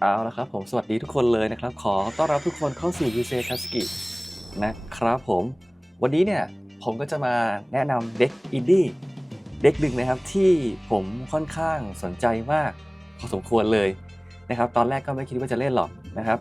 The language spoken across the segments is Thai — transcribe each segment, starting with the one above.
เอาละครับผมสวัสดีทุกคนเลยนะครับ ขอต้อนรับทุกคนเข้าสู่ยูเซคาสกินะครับผม วันนี้เนี่ยผมก็จะมาแนะนำเด็กอินดี้เด็กหนึ่งนะครับที่ผมค่อนข้างสนใจมากพอสมควรเลยนะครับ ตอนแรกก็ไม่คิดว่าจะเล่นหรอกนะครับ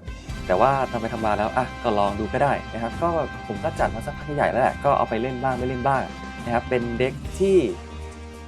แต่ว่าทำไปทำมาแล้วอะก็ลองดูก็ได้นะครับ ก็ผมก็จัดมาสักพักใหญ่แล้วแหละก็เอาไปเล่นบ้างไม่เล่นบ้างนะครับเป็นเด็กที่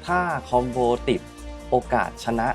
ถ้าคอมโบติดโอกาสชนะ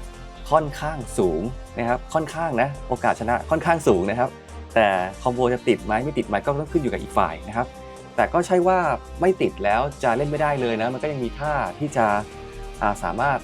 ค่อนข้างสูงนะครับค่อนข้างนะโอกาสชนะค่อนข้างสูงนะครับ แต่คอมโบจะติดไหมไม่ติดไหมก็ต้องขึ้นอยู่กับอีกฝ่ายนะครับ แต่ก็ใช่ว่าไม่ติดแล้วจะเล่นไม่ได้เลยนะมันก็ยังมีท่าที่จะสามารถ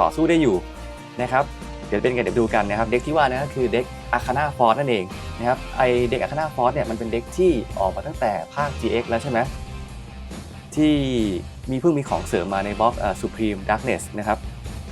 ต่อสู้ได้อยู่นะครับเดี๋ยวเป็นไงเดี๋ยวดูกันนะครับ เด็กที่ว่านะก็คือเด็กอาคาน่าฟอร์สนั่นเองนะครับไอเด็กอาคาน่าฟอร์สเนี่ยมันเป็นเด็กที่ออกมาตั้งแต่ภาค GX แล้วใช่ไหมที่มีเพิ่งมีของเสริมมาในบล็อกอ่า Supreme Darkness นะครับ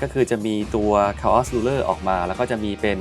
ก็คือจะมีตัว Chaos Ruler ออกมา แล้วก็จะมีเป็น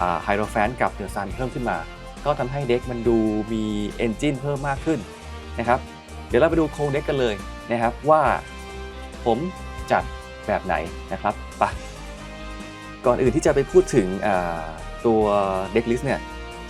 อ่า Hierophant กับ The Sun เพิ่มขึ้นมา ก็ทำให้เด็กมันดูมี Engine เพิ่มมากขึ้นนะครับ เดี๋ยวเราไปดูโครงเด็กกันเลยนะครับว่าผมจัดแบบไหนนะครับไปก่อนอื่นที่จะไปพูดถึงตัวเด็กลิสต์เนี่ย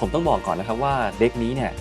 ผมต้องบอกก่อนนะครับว่าเด็กนี้เนี่ย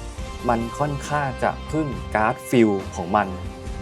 มันค่อนข้างจะพึ่งการ์ดฟิลของมัน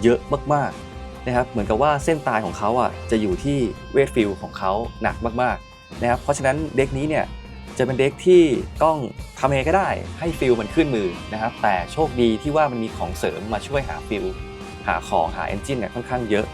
เยอะมากๆ นะครับเหมือนกับว่าเส้นตายของเขาอะจะอยู่ที่เวทฟิลของเขาหนักมากๆนะครับเพราะฉะนั้นเด็กนี้เนี่ยจะเป็นเด็กที่ต้องทำเองก็ได้ให้ฟิลมันขึ้นมือนะครับแต่โชคดีที่ว่ามันมีของเสริมมาช่วยหาฟิลหาของหาเอนจินเนี่ยค่อนข้างเยอะ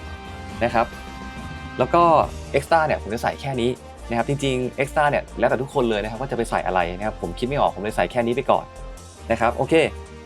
นะครับแล้วก็เอ็กซ์ต้าเนี่ยผมจะใส่แค่นี้นะครับจริงๆเอ็กซ์ต้าเนี่ยแล้วแต่ทุกคนเลยนะครับว่าจะไปใส่อะไรนะครับผมคิดไม่ออกผมเลยใส่แค่นี้ไปก่อนนะครับโอเค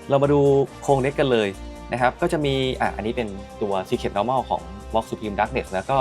เรามาดูโครงเด็กกันเลย นะครับก็จะมีอะอันนี้เป็นตัว Secret Normal ของ Box Supreme Darkness แล้วก็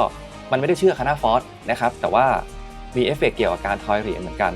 มันไม่ได้เชื่อคานาฟอสนะครับแต่ว่ามีเอฟเฟกต์เกี่ยวกับการทอยเหรียญเหมือนกัน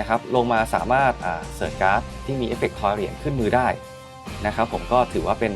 นะครับลงมาสามารถอ่าเสิร์ชการ์ดที่มีเอฟเฟกต์ทอยเหรียญขึ้นมือได้นะครับผมก็ถือว่าเป็น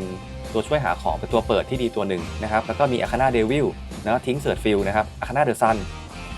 ตัวช่วยหาของเป็นตัวเปิดที่ดีตัวหนึ่งนะครับแล้วก็มีอาคาน่าเดวิลนะทิ้งเสิร์ชฟิลนะครับอาคาน่าเดอะซัน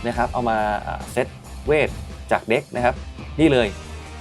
นะครับเอามาเซตเวทจากเด็กนะครับนี่เลย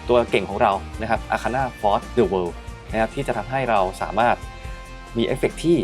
ตัวเก่งของเรานะครับอาคาน่าฟอสเดอะเวิลด์ นะครับที่จะทำให้เราสามารถมีเอฟเฟกต์ที่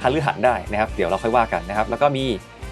ทันหรือหันได้นะครับ เดี๋ยวเราค่อยว่ากันนะครับ แล้วก็มี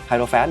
ไฮโ o แฟน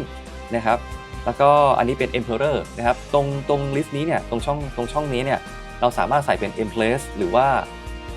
นะครับ แล้วก็อันนี้เป็น Emperor นะครับ ตรงตรงลิสต์นี้เนี่ยตรงช่องตรงช่องนี้เนี่ยเราสามารถใส่เป็น Empress หรือว่า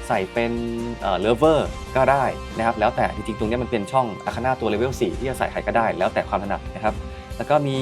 ใส่เป็นเอ่อ Lover ก็ได้นะครับ แล้วแต่จริงๆ ตรงนี้มันเป็นช่องอาคาน่าตัวเลเวล4ที่จะใส่ใครก็ได้ แล้วแต่ความถนัดนะครับ แล้วก็มี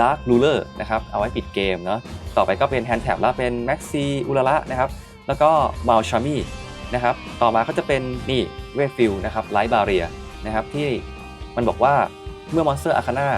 Dark Ruler นะครับเอาไว้ปิดเกมเนาะต่อไปก็เป็น Hand Tab แล้วเป็น Maxi u l a r a นะครับแล้วก็ m a l c h a m i นะครับต่อมาก็จะเป็นนี่เวทฟิลนะครับไลท์บาเรียนะครับที่มันบอกว่าเมื่อมอนสเตอร์อาคาน่า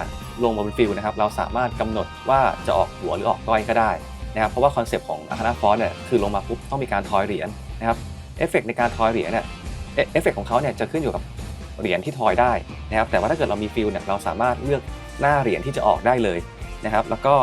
ลงมาบนฟิลนะครับเราสามารถกำหนดว่าจะออกหัวหรือออกก้อยก็ได้นะครับเพราะว่าคอนเซปต์ของอาคาน่าฟอสเนี่ยคือลงมาปุ๊บต้องมีการทอยเหรียญนะครับเอฟเฟกในการทอยเหรียญเนี่ยเอเอฟเฟกของเขาเนี่ยจะขึ้นอยู่กับเหรียญที่ทอยได้นะครับแต่ว่าถ้าเกิดเรามีฟิลเนี่ยเราสามารถเลือก หน้าเหรียญที่จะออกได้เลยนะครับ แล้วก็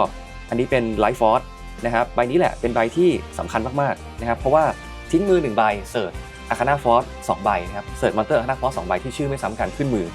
อันนี้เป็นไลฟ์ฟอร์สนะครับใบนี้แหละเป็นใบที่สำคัญมากๆนะครับ เพราะว่าทิ้งมือหนึ่งใบเสิร์ชอาคานาฟอร์สสองใบนะครับเสิร์ชมอนเตอร์อาคานาฟอร์สสองใบที่ชื่อไม่ซ้ำกันขึ้นมือ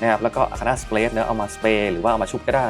นะครับแล้วก็อาคานาสเปรดนะเอามาสเปรย์หรือว่าเอามาชุบก็ได้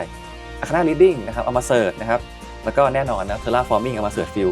อาคานาลีดดิ้งนะครับเอามาเสิร์ชนะครับแล้วก็แน่นอนนะเทอร่าฟอร์มิงเอามาเสิร์ชฟิล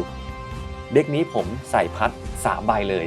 เด็กนี้ผมใส่พัด3ใบเลย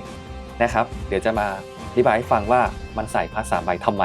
นะครับ เดี๋ยวจะมาอธิบายให้ฟังว่ามันใส่พัด3ใบทำไม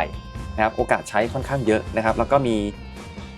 นะครับโอกาสใช้ค่อนข้างเยอะนะครับ แล้วก็มี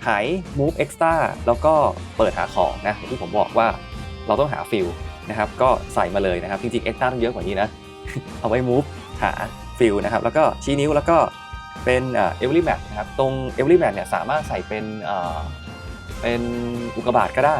หาย move extra แล้วก็เปิดหาของนะอย่างที่ผมบอกว่าเราต้องหาฟิลนะครับก็ใส่มาเลยนะครับ จริงๆ extra ต้องเยอะกว่านี้นะเอาไว้ move หาฟิลนะครับแล้วก็ชี้นิ้วแล้วก็เป็นเอเวอร์แมทนะครับตรงเอเวอร์แมทเนี่ยสามารถใส่เป็นเป็นอุกกาบาตก็ได้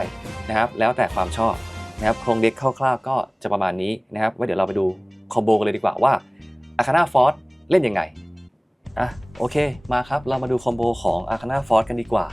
นะครับ แล้วแต่ความชอบนะครับโครงเด็กคร่าวๆก็จะประมาณนี้นะครับไว้เดี๋ยวเราไปดูคอมโบกันเลยดีกว่าว่าอาคาน่าฟอร์เล่นยังไง อะโอเคมาครับเรามาดูคอมโบของอาคาน่าฟอร์กันดีกว่า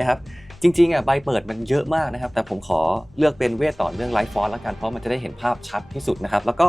นะครับจริงๆอะใบเปิดมันเยอะมากนะครับ แต่ผมขอเลือกเป็นเวทต่อเรื่องไลฟ์ฟอร์แล้วกันเพราะมันจะได้เห็นภาพชัดที่สุดนะครับ แล้วก็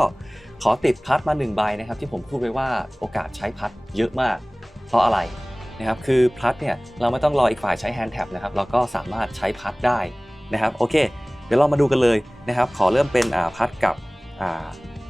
ขอติดพัดมา1ใบนะครับ ที่ผมพูดไว้ว่าโอกาสใช้พัดเยอะมาก เพราะอะไรนะครับคือพัดเนี่ยเราไม่ต้องรออีกฝ่ายใช้แฮนด์แท็บนะครับเราก็สามารถใช้พัดได้นะครับโอเค เดี๋ยวเรามาดูกันเลยนะครับ ขอเริ่มเป็นพัดกับ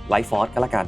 ไลฟ์ฟอร์ก็แล้วกัน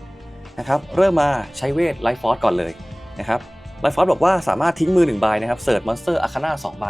นะครับ เริ่มมาใช้เวทไลฟ์ฟอร์ก่อนเลยนะครับ ไลฟ์ฟอร์บอกว่าสามารถทิ้งมือ1ใบนะครับเสิร์ชมอนสเตอร์อาคาน่าสองใบ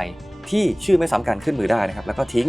ที่ชื่อไม่ซ้ำกันขึ้นมือได้นะครับแล้วก็ทิ้ง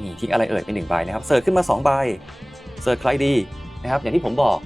นี่ทิ้งอะไรเอ่ยเป็นหนึ่งใบนะครับเสิร์ชขึ้นมา2ใบเสิร์ชใครดีนะครับอย่างที่ผมบอก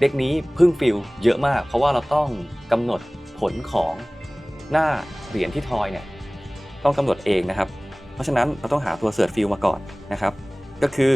เด็กนี้พึ่งฟิลเยอะมาก เพราะว่าเราต้องกำหนดผลของหน้าเหรียญที่ทอยเนี่ยต้องกำหนดเองนะครับ เพราะฉะนั้นเราต้องหาตัวเสิร์ชฟิลมาก่อนนะครับ ก็คือ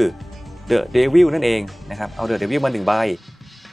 The Devil นั่นเองนะครับเอา The Devil มาหนึ่งใบ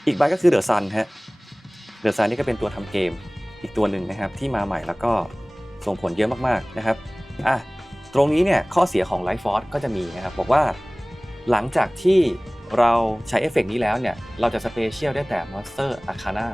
อีกใบก็คือ The Sun ฮะ The Sun นี่ก็เป็นตัวทำเกม อีกตัวหนึ่งนะครับที่มาใหม่แล้วก็ส่งผลเยอะมากๆนะครับอะตรงนี้เนี่ยข้อเสียของ Life Force ก็จะมีนะครับบอกว่าหลังจากที่เราใช้เอฟเฟกต์นี้แล้วเนี่ย เราจะสเปเชียลได้แต่ Monster Arcana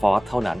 Force เท่านั้น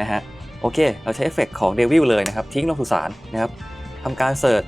นะฮะโอเค เราใช้เอฟเฟกต์ของ Devil เลยนะครับ ทิ้งลงสุสานนะครับทำการเสิร์ช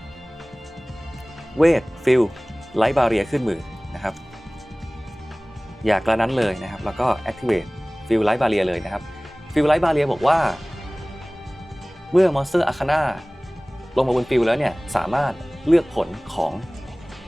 เวทฟิลไลท์บาเรียขึ้นมือนะครับ อยากกระนั้นเลยนะครับ แล้วก็ activate ฟิลไลท์บาเรียเลยนะครับ ฟิลไลท์บาเรียบอกว่า เมื่อ Monster Arcana ลงมาบนฟิลแล้วเนี่ยสามารถเลือกผลของ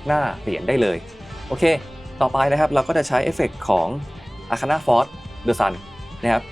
หน้าเหรียญได้เลย โอเค ต่อไปนะครับเราก็จะใช้เอฟเฟกต์ของ Arcana Force The Sun นะครับ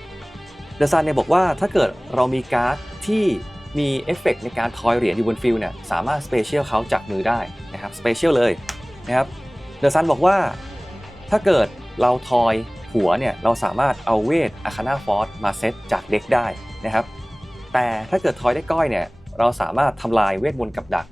The Sun เนี่ยบอกว่าถ้าเกิดเรามีการ์ดที่มีเอฟเฟกต์ในการทอยเหรียญอยู่บนฟิลเนี่ยสามารถสเปเชียลเขาจากมือได้นะครับสเปเชียลเลยนะครับ The Sun บอกว่าถ้าเกิดเราทอย หัวเนี่ยเราสามารถเอาเวท Arcana Force มาเซตจากเด็กได้นะครับ แต่ถ้าเกิดทอยได้ก้อยเนี่ยเราสามารถทำลายเวทมนต์กับดัก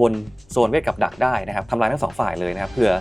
บนโซนเวทกับดักได้นะครับทำลายทั้งสองฝ่ายเลยนะครับเผื่อ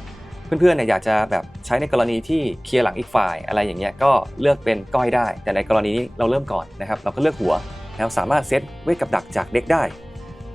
เพื่อนๆเนี่ยอยากจะแบบใช้ในกรณีที่เคลียร์หลังอีกฝ่ายอะไรอย่างเงี้ยก็เลือกเป็นก้อยได้ แต่ในกรณีนี้เราเริ่มก่อนนะครับ เราก็เลือกหัวนะครับสามารถเซตเวทกับดักจากเด็กได้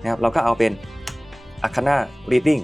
นะครับเราก็เอาเป็น Arcana Reading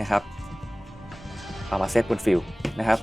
นะครับเอามาเซตบนฟิลนะครับ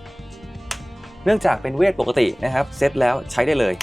เนื่องจากเป็นเวทปกตินะครับเซตแล้วใช้ได้เลย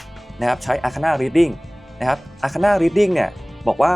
นะครับใช้ Arcana Reading นะครับ Arcana Reading เนี่ยบอกว่า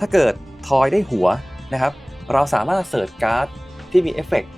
ถ้าเกิดทอยได้หัวนะครับเราสามารถเสิร์ชการ์ดที่มีเอฟเฟกต์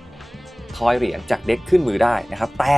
ทอยเหรียญจากเด็กขึ้นมือได้นะครับ แต่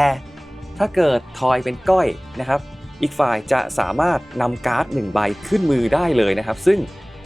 ถ้าเกิดทอยเป็นก้อยนะครับ อีกฝ่ายจะสามารถนำการ์ด1ใบขึ้นมือได้เลยนะครับ ซึ่ง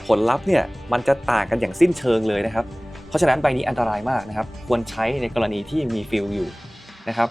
ผลลัพธ์เนี่ยมันจะต่างกันอย่างสิ้นเชิงเลยนะครับ เพราะฉะนั้นใบนี้อันตรายมากนะครับ ควรใช้ในกรณีที่มีฟิลอยู่นะครับ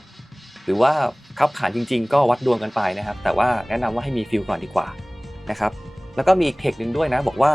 หรือว่าคับขานจริง ๆ ก็วัดดวงกันไปนะครับ แต่ว่าแนะนำว่าให้มีฟิลก่อนดีกว่านะครับแล้วก็มีอีกเทคหนึ่งด้วยนะ บอกว่า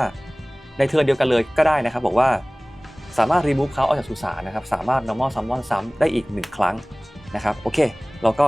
ในเทิร์นเดียวกันเลยก็ได้นะครับ บอกว่าสามารถรีมูฟเขาออกจากสุสานนะครับ สามารถ normal summon ซ้ำได้อีก 1 ครั้งนะครับโอเค เราก็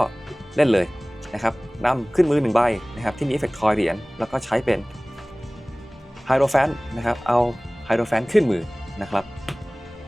เล่นเลยนะครับนำขึ้นมือ1ใบนะครับที่มีเอฟเฟกต์ทอยเหรียญแล้วก็ใช้เป็นไฮโดรแฟนนะครับเอาไฮโดรแฟนขึ้นมือนะครับ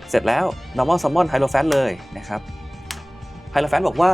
เสร็จแล้ว normal summon ไฮโดรแฟนเลยนะครับไฮโดรแฟนบอกว่า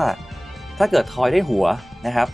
ถ้าเกิดทอยได้หัวนะครับ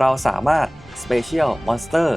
เราสามารถ Special Monster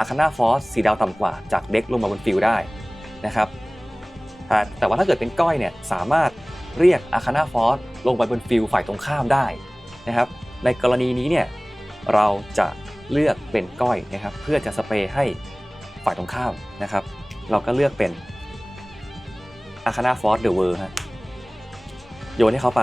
Arcana Force สีดาวต่ำกว่าจากเด็กลงมาบนฟิลได้นะครับแต่แต่ว่าถ้าเกิดเป็นก้อยเนี่ยสามารถเรียก Arcana Force ลงไปบนฟิลฝ่ายตรงข้ามได้นะครับ ในกรณีนี้เนี่ยเราจะเลือกเป็นก้อยนะครับ เพื่อจะสเปรย์ให้ฝ่ายตรงข้ามนะครับ เราก็เลือกเป็น Arcana Force The World ฮะโยนให้เขาไป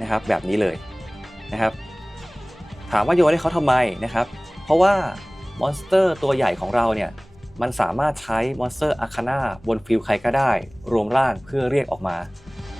นะครับแบบนี้เลย นะครับ ถามว่าโยนให้เขาทำไมนะครับ เพราะว่ามอนสเตอร์ตัวใหญ่ของเราเนี่ยมันสามารถใช้มอนสเตอร์อาคาน่าบนฟิลใครก็ได้ รวมร่างเพื่อเรียกออกมา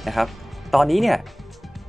นะครับ ตอนนี้เนี่ย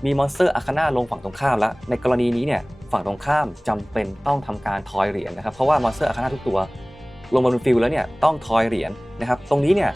มีมอนสเตอร์อาคาน่าลงฝั่งตรงข้ามแล้ว ในกรณีนี้เนี่ยฝั่งตรงข้ามจำเป็นต้องทำการทอยเหรียญนะครับ เพราะว่ามอนสเตอร์อาคาน่าทุกตัว ลงบนฟิลแล้วเนี่ยต้องทอยเหรียญนะครับ ตรงนี้เนี่ย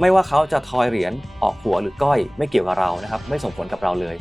ไม่ว่าเขาจะทอยเหรียญออกหัวหรือก้อยไม่เกี่ยวกับเรานะครับ ไม่ส่งผลกับเราเลย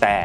แต่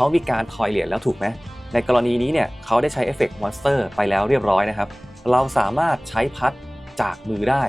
เขามีการทอยเหรียญแล้วถูกไหมในกรณีนี้เนี่ยเขาได้ใช้เอฟเฟกต์มอนสเตอร์ไปแล้วเรียบร้อยนะครับ เราสามารถใช้พัดจากมือได้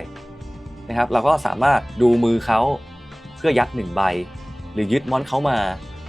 นะครับ เราก็สามารถดูมือเขาเพื่อยัด 1 ใบ หรือยึดมอนเขามา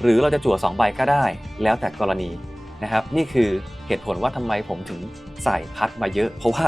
หรือเราจะจั่ว2ใบก็ได้ แล้วแต่กรณีนะครับ นี่คือเหตุผลว่าทำไมผมถึงใส่พัดมาเยอะ เพราะว่า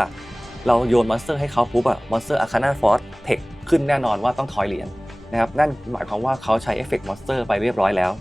เราโยนมอนสเตอร์ให้เขาปุ๊บอะมอนสเตอร์อาคาน่าฟอร์สเทคขึ้นแน่นอนว่าต้องทอยเหรียญนะครับนั่นหมายความว่าเขาใช้เอฟเฟกต์มอนสเตอร์ไปเรียบร้อยแล้ว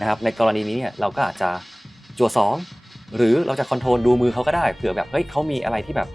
นะครับในกรณีนี้เนี่ยเราก็อาจจะจั่ว2 หรือเราจะคอนโทรลดูมือเขาก็ได้เผื่อแบบเฮ้ยเขามีอะไรที่แบบ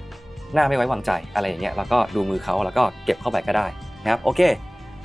น่าไม่ไว้วางใจอะไรอย่างเงี้ยแล้วก็ดูมือเขาแล้วก็เก็บเข้าไปก็ได้นะครับโอเค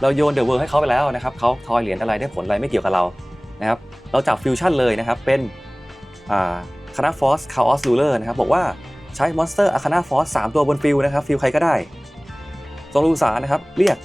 เราโยนเดอะเวิร์ให้เขาไปแล้วนะครับเขาทอยเหรียญอะไรได้ผลอะไรไม่เกี่ยวกับเรานะครับเราจับฟิวชั่นเลยนะครับเป็นอาคานาฟอสคาออสลูเลอร์นะครับบอกว่าใช้มอนสเตอร์อาคานาฟอสสามตัวบนฟิลนะครับฟิลใครก็ได้โซลูสานะครับเรียก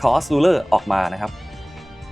คาออสลูเลอร์ออกมานะครับ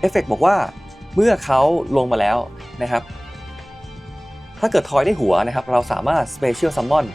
เอฟเฟกบอกว่า เมื่อเขาลงมาแล้วนะครับ ถ้าเกิดทอยได้หัวนะครับ เราสามารถ Special Summon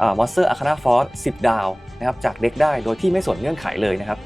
อ่ามอนสเตอร์อาคานาฟอร์10 ดาวนะครับจากเด็กได้โดยที่ไม่สนเงื่อนไขเลยนะครับ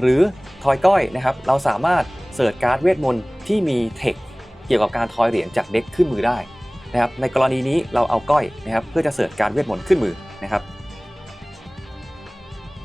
หรือทอยก้อยนะครับ เราสามารถเสิร์ชการ์ดเวทมนต์ที่มีเทคเกี่ยวกับการทอยเหรียญจากเด็กขึ้นมือได้นะครับ ในกรณีนี้เราเอาก้อยนะครับเพื่อจะเสิร์ชการ์ดเวทมนต์ขึ้นมือนะครับ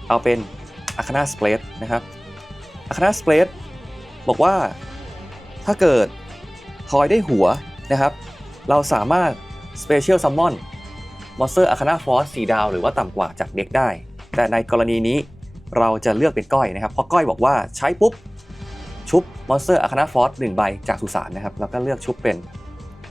เอาเป็นอาคานาสเปรดนะครับอาคานาสเปรดบอกว่า ถ้าเกิดทอยได้หัวนะครับ เราสามารถ Special Summon Monster Arcana Force 4ดาวหรือว่าต่ำกว่าจากเด็กได้ แต่ในกรณีนี้เราจะเลือกเป็นก้อยนะครับ เพราะก้อยบอกว่าใช้ปุ๊บ ชุบ Monster Arcana Force 1ใบจากสุสานนะครับ แล้วก็เลือกชุบเป็น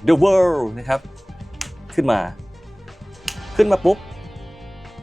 The World นะครับ ขึ้นมา ขึ้นมาปุ๊บ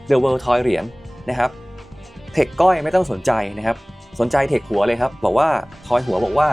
The World ทอยเหรียญนะครับ เทคก้อยไม่ต้องสนใจนะครับ สนใจเทคหัวเลยครับ บอกว่าทอยหัวบอกว่า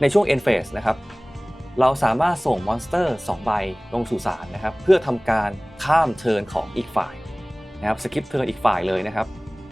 ในช่วง End Phase นะครับเราสามารถส่งมอนสเตอร์ 2 ใบลงสู่สารนะครับ เพื่อทำการข้ามเทิร์นของอีกฝ่ายนะครับสกิปเทิร์นอีกฝ่ายเลยนะครับ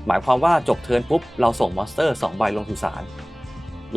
หมายความว่าจบเทิร์นปุ๊บเราส่งมอนสเตอร์ 2 ใบลงสู่สาร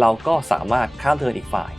เราก็สามารถข้ามเทิร์นอีกฝ่าย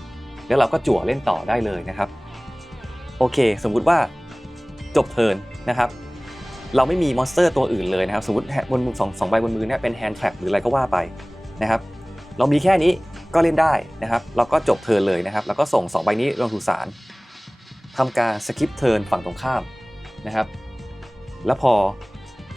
แล้วเราก็จั่วเล่นต่อได้เลยนะครับ โอเค สมมุติว่าจบเทิร์นนะครับ เราไม่มีมอนสเตอร์ตัวอื่นเลยนะครับ สมมติบนมือสองสองใบบนมือเนี่ยเป็นแฮนด์แทร็หรืออะไรก็ว่าไปนะครับ เรามีแค่นี้ ก็เล่นได้นะครับเราก็จบเทิร์นเลยนะครับ แล้วก็ส่ง 2 ใบนี้ลงสู่สารทำการสกิปเทิร์นฝั่งตรงข้ามนะครับ แล้วพอ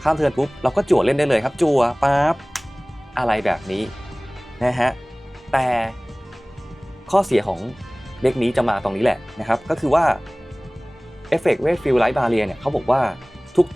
ข้ามเทิร์นปุ๊บเราก็จั่วเล่นได้เลยครับจั่วปั๊บอะไรแบบนี้นะฮะแต่ข้อเสียของเด็กนี้จะมาตรงนี้แหละนะครับ ก็คือว่าเอฟเฟกต์เวทฟิลไลท์บาเรียเนี่ยเขาบอกว่า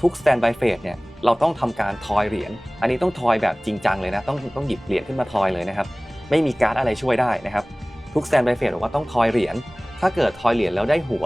ทุกๆ stand by phase เนี่ยเราต้องทำการทอยเหรียญ อันนี้ต้องทอยแบบจริงจังเลยนะ ต้องต้องหยิบเหรียญขึ้นมาทอยเลยนะครับ ไม่มีการ์ดอะไรช่วยได้นะครับ ทุก stand by phase บอกว่าต้องทอยเหรียญ ถ้าเกิดทอยเหรียญแล้วได้หัว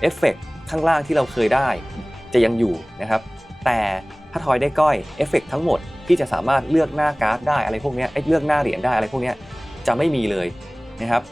เอฟเฟกต์ข้างล่างที่เราเคยได้ จะยังอยู่นะครับ แต่ถ้าทอยได้ก้อยเอฟเฟกต์ทั้งหมดที่จะสามารถเลือกหน้าการ์ดได้อะไรพวกนี้เลือกหน้าเหรียญได้อะไรพวกนี้จะไม่มีเลยนะครับ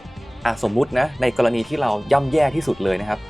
อะสมมุตินะในกรณีที่เราย่ำแย่ที่สุดเลยนะครับ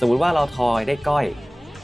สมมุติว่าเราทอยได้ก้อย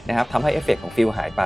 นะครับทำให้เอฟเฟกต์ของฟิลหายไป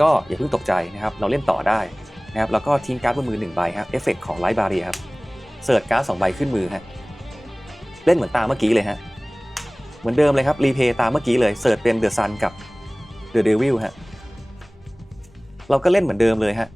ก็อย่าเพิ่งตกใจนะครับ เราเล่นต่อได้ นะครับแล้วก็ทิ้งการ์ดบนมือหนึ่งใบครับเอฟเฟกต์ของไลท์บาเรียครับเสิร์ชการ์ดสองใบขึ้นมือฮะเล่นเหมือนตามเมื่อกี้เลยฮะเหมือนเดิมเลยครับรีเพย์ตามเมื่อกี้เลยเสิร์ชเป็นเดอะซันกับเดอะเดวิลฮะเราก็เล่นเหมือนเดิมเลยฮะ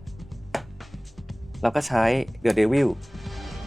เราก็ใช้เดอะเดวิล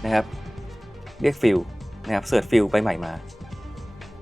นะครับเรียกฟิลนะครับเสิร์ชฟิลใบใหม่มา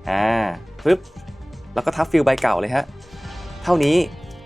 อ่าปึ๊บแล้วก็ทับฟิลใบเก่าเลยฮะเท่านี้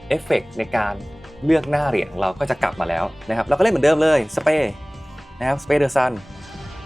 เอฟเฟกในการ เลือกหน้าเหรียญของเราก็จะกลับมาแล้วนะครับเราก็เล่นเหมือนเดิมเลยสเปรนะครับสเปรเดอร์ซัน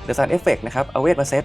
เดอร์ซันเอฟเฟกนะครับเอาเวทมาเซต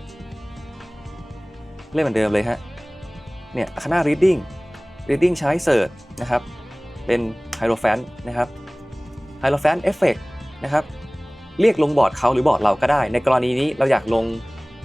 เล่นเหมือนเดิมเลยฮะเนี่ยคณะ reading reading ใช้เสิร์ชนะครับเป็นไฮโ o รแฟนนะครับไฮโ o รแฟนเอฟเฟกนะครับเรียกลงบอร์ดเขาหรือบอร์ดเราก็ได้ ในกรณีนี้เราอยากลง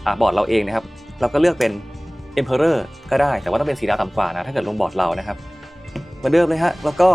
อบอร์ดเราเองนะครับ เราก็เลือกเป็น Emperor ก็ได้ แต่ว่าต้องเป็นสีดาวต่ำกว่านะ ถ้าเกิดลงบอร์ดเรานะครับ เหมือนเดิมเลยฮะ แล้วก็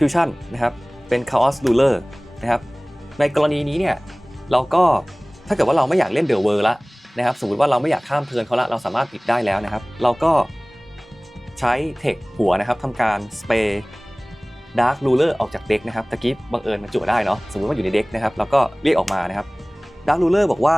Fusion นะครับเป็น Chaos Ruler นะครับในกรณีนี้เนี่ยเราก็ถ้าเกิดว่าเราไม่อยากเล่นเดอะเวอร์ละนะครับสมมติว่าเราไม่อยากข้ามเทิร์นเขาละเราสามารถปิดได้แล้วนะครับ เราก็ใช้เทคหัวนะครับทำการสเปรย์ดาร์ครูเลอร์ออกจากเด็กนะครับตะกี้บังเอิญมันจั่วได้เนาะสมมติว่าอยู่ในเด็กนะครับแล้วก็เรียกออกมานะครับดาร์ครูเลอร์บอกว่า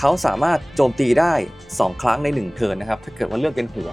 เขาสามารถโจมตีได้ 2 ครั้งใน 1 เทิร์นนะครับ ถ้าเกิดว่าเลือกเป็นหัว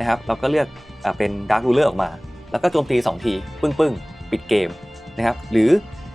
นะครับ เราก็เลือกอเป็นดาร์ครูเลอร์ออกมา แล้วก็โจมตี 2 ที ปึ้งปึ้งปิดเกมนะครับหรือ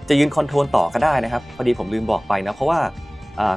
จะยืนคอนโทรลต่อก็ได้นะครับ พอดีผมลืมบอกไปนะ เพราะว่า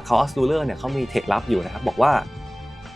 คาอสรูเลอร์เนี่ยเขามีเทคลับอยู่นะครับ บอกว่า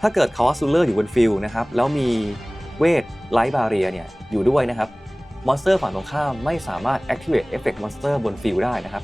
ถ้าเกิดคาอสรูเลอร์อยู่บนฟิลนะครับ แล้วมีเวทไลท์บาเรียเนี่ยอยู่ด้วยนะครับมอนสเตอร์ฝั่งตรงข้ามไม่สามารถ activate effect monster บนฟิลได้นะครับ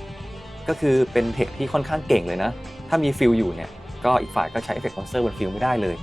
ก็คือเป็นเทคที่ค่อนข้างเก่งเลยนะ ถ้ามีฟิลอยู่เนี่ยก็อีกฝ่ายก็ใช้ effect monster บนฟิลไม่ได้เลย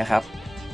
นะครับ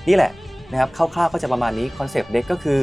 นี่แหละนะครับคร่าวๆก็จะประมาณนี้คอนเซปต์เด็กก็คือ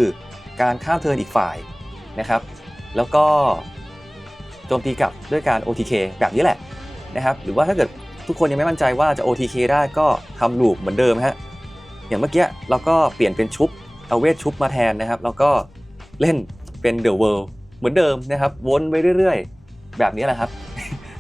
การข้ามเทินอีกฝ่ายนะครับ แล้วก็โจมตีกลับด้วยการ OTK แบบนี้แหละนะครับ หรือว่าถ้าเกิดทุกคนยังไม่มั่นใจว่าจะ OTK ได้ก็ทำลูปเหมือนเดิมฮะอย่างเมื่อกี้เราก็เปลี่ยนเป็นชุบเอาเวทชุบมาแทนนะครับ แล้วก็เล่นเป็น The World เหมือนเดิมนะครับ วนไปเรื่อยๆ แบบนี้แหละครับ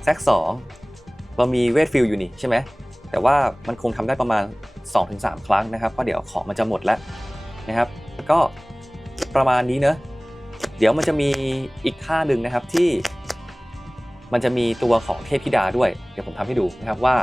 แซกสองเรามีเวทฟิลอยู่นี่ใช่ไหมแต่ว่ามันคงทำได้ประมาณ 2-3 ครั้งนะครับเพราะเดี๋ยวของมันจะหมดแล้วนะครับก็ ประมาณนี้เนอะเดี๋ยวมันจะมีอีกท่าหนึ่งนะครับที่ มันจะมีตัวของเทพธิดาด้วย เดี๋ยวผมทำให้ดูนะครับว่า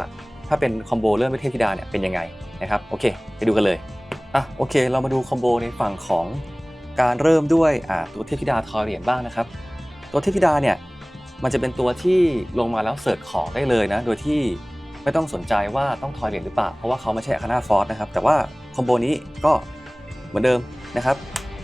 ถ้าเป็นคอมโบเริ่มด้วยเทพธิดาเนี่ยเป็นยังไงนะครับโอเค ไปดูกันเลยอะโอเค เรามาดูคอมโบในฝั่งของการเริ่มด้วยอ่าตัวเทพธิดาทอยเรียญบ้างนะครับ ตัวเทพธิดาเนี่ยมันจะเป็นตัวที่ลงมาแล้วเสิร์ชของได้เลยนะ โดยที่ไม่ต้องสนใจว่าต้องทอยเหรียญหรือเปล่า เพราะว่าเขาไม่ใช่อาคานาฟอร์สนะครับ แต่ว่าคอมโบนี้ก็เหมือนเดิมนะครับ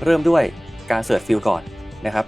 เริ่มด้วยการเสิร์ชฟิลก่อนนะครับ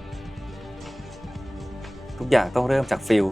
ทุกอย่างต้องเริ่มจากฟิล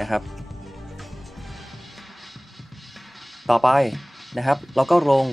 นะครับ ต่อไปนะครับ เราก็ลง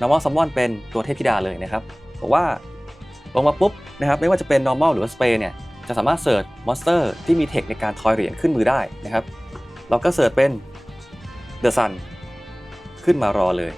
normal summon เป็นตัวเทพธิดาเลยนะครับบอกว่าลงมาปุ๊บนะครับ ไม่ว่าจะเป็น normal หรือว่า spray เนี่ยจะสามารถเสิร์ชมอนสเตอร์ที่มีเทคในการทอยเหรียญขึ้นมือได้นะครับ เราก็เสิร์ชเป็น The Sun ขึ้นมารอเลย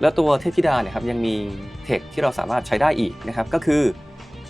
แล้วตัวเทพธิดาเนี่ยครับยังมีเทคที่เราสามารถใช้ได้อีกนะครับก็คือ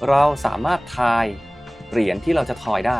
เราสามารถทายเหรียญที่เราจะทอยได้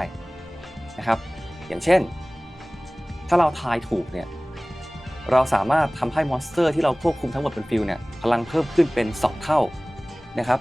นะครับอย่างเช่น ถ้าเราทายถูกเนี่ยเราสามารถทำให้มอนสเตอร์ที่เราควบคุมทั้งหมดเป็นฟิลเนี่ยพลังเพิ่มขึ้นเป็น 2 เท่านะครับ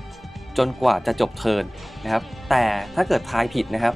จนกว่าจะจบเทิร์นนะครับแต่ถ้าเกิดทายผิดนะครับ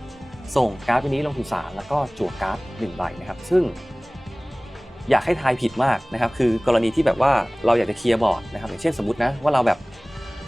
ส่งการ์ดใบนี้ลงสู่สารแล้วก็จั่วการ์ดหนึ่งใบนะครับซึ่ง อยากให้ทายผิดมากนะครับคือกรณีที่แบบว่าเราอยากจะเคลียร์บอร์ดนะครับอย่างเช่นสมมตินะว่าเราแบบ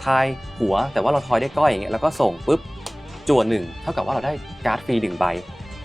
ทายหัวแต่ว่าเราทอยได้ก้อยอย่างเงี้ยแล้วก็ส่งปุ๊บจั่วหนึ่งเท่ากับว่าเราได้การ์ดฟรีหนึ่งใบ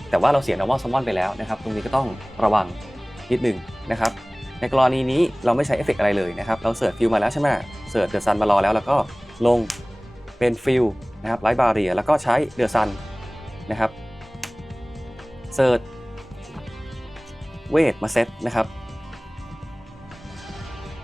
แต่ว่าเราเสีย normal summon ไปแล้วนะครับตรงนี้ก็ต้องระวังนิดหนึ่งนะครับในกรณีนี้เราไม่ใช้เอฟเฟกต์อะไรเลยนะครับเราเสิร์ชฟิลมาแล้วใช่ไหมเสิร์ชเดอะซันมารอแล้ว แล้วก็ลงเป็นฟิลนะครับไลท์บาเรียแล้วก็ใช้เดอะซันนะครับเสิร์ช เวทมาเซตนะครับ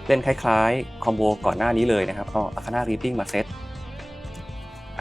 เป็นคล้ายๆคอมโบก่อนหน้านี้เลยนะครับเอาอาคาน่ารีดดิ้งมาเซต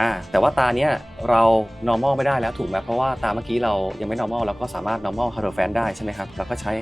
อ่าแต่ว่าตาเนี้ยเรา normal ไม่ได้แล้วถูกไหมเพราะว่าตาเมื่อกี้เรายังไม่ normal เราก็สามารถ normal h a r o f a n ได้ใช่ไหมครับเราก็ใช้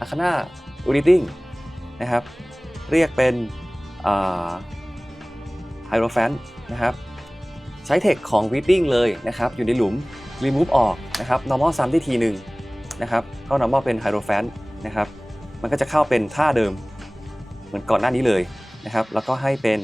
อาคาน่า reading นะครับ เรียกเป็นอ่า h a r o f a n นะครับ ใช้เทคของ reading เลยนะครับ อยู่ในหลุม remove ออกนะครับ normal ซ้ำได้ทีหนึ่ง นะครับก็ normal เป็น h a r o f a n นะครับมันก็จะเข้าเป็นท่าเดิม เหมือนก่อนหน้านี้เลยนะครับ แล้วก็ให้เป็น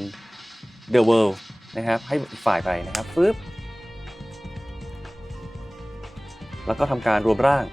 the world นะครับให้อีกฝ่ายไปนะครับฟึบแล้วก็ทำการรวมร่าง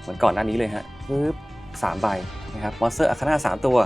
เหมือนก่อนหน้านี้เลยฮะฟึบสามใบนะครับมอนสเตอร์อาคาน่าสามตัว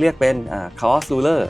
เรียกเป็นอ่า chaos ruler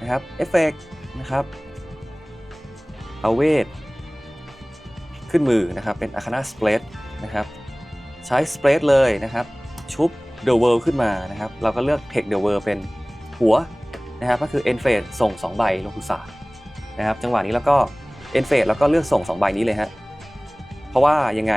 นะครับเอฟเฟกนะครับเอาเวทขึ้นมือนะครับเป็นอาคาน่าสเปรดนะครับ ใช้สเปรดเลยนะครับชุบ The World ขึ้นมานะครับเราก็เลือก Tech The World เป็นหัวนะครับก็คือ End Phase ส่ง 2 ใบลงทุสานะครับจังหวะนี้แล้วก็ End Phase แล้วก็เลือกส่ง 2 ใบนี้เลยฮะเพราะว่ายังไง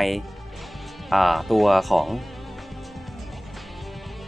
ตัวของ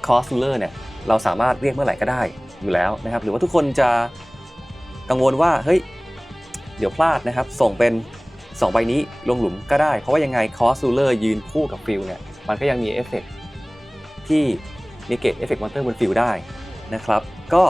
c o s t Ruler เนี่ยเราสามารถเรียกเมื่อไหร่ก็ได้อยู่แล้วนะครับหรือว่าทุกคนจะกังวลว่าเฮ้ยเดี๋ยวพลาดนะครับส่งเป็น 2 ใบนี้ลงหลุมก็ได้ เพราะว่ายังไง c o s t Ruler ยืนคู่กับฟิลเนี่ยมันก็ยังมีเอฟเฟกต์ที่มีเกตเอฟเฟกต์มอนเตอร์บนฟิลได้นะครับ ก็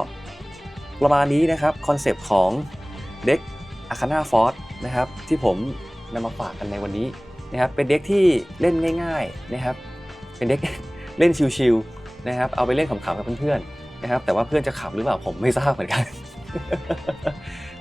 ประมาณนี้นะครับคอนเซปต์ของเด็กอาคาน่าฟอร์นะครับที่ผมนำมาฝากกันในวันนี้นะครับเป็นเด็กที่เล่นง่ายๆนะครับ เป็นเด็กเล่นชิวๆนะครับเอาไปเล่นขำๆกับเพื่อนๆนะครับแต่ว่าเพื่อนจะขำหรือเปล่าผมไม่ทราบเหมือนกัน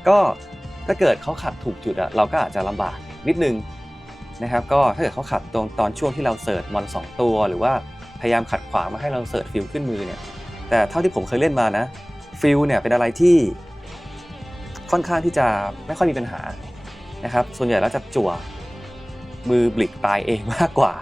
ก็ ถ้าเกิดเขาขัดถูกจุดอะเราก็อาจจะลำบากนิดนึงนะครับก็ถ้าเกิดเขาขัดตรงตอนช่วงที่เราเสิร์ชมอนสองตัว หรือว่าพยายามขัดขวางมาให้เราเสิร์ชฟิลขึ้นมือเนี่ยแต่เท่าที่ผมเคยเล่นมานะฟิลเนี่ยเป็นอะไรที่ค่อนข้างที่จะไม่ค่อยมีปัญหานะครับส่วนใหญ่แล้วจะจั่วมือบลิกตายเองมากกว่า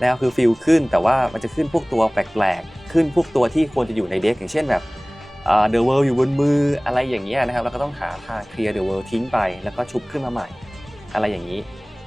แล้วคือฟิลขึ้นแต่ว่ามันจะขึ้นพวกตัวแปลกๆ ขึ้นพวกตัวที่ควรจะอยู่ในเด็กอย่างเช่นแบบ เดอะเวิลด์อยู่บนมืออะไรอย่างเงี้ยนะครับเราก็ต้องหาทางเคลียร์เดอะเวิลด์ทิ้งไป แล้วก็ชุบขึ้นมาใหม่อะไรอย่างนี้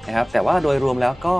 นะครับ แต่ว่าโดยรวมแล้วก็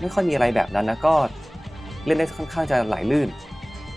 ไม่ค่อยมีอะไรแบบนั้นนะก็เล่นได้ค่อนข้างจะไหลลื่น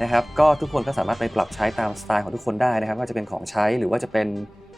นะครับ ก็ทุกคนก็สามารถไปปรับใช้ตามสไตล์ของทุกคนได้นะครับว่าจะเป็นของใช้หรือว่าจะเป็น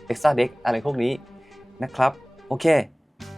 extra deck อะไรพวกนี้นะครับ โอเค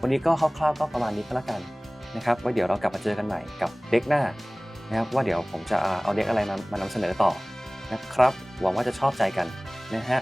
วันนี้ก็คร่าวๆก็ประมาณนี้ก็แล้วกันนะครับไว้เดี๋ยวเรากลับมาเจอกันใหม่กับเด็กหน้านะครับว่าเดี๋ยวผมจะเอาเด็กอะไรมามานำเสนอต่อ นะครับ หวังว่าจะชอบใจกันนะฮะ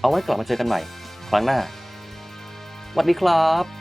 เอาไว้กลับมาเจอกันใหม่ ครั้งหน้าสวัสดีครับ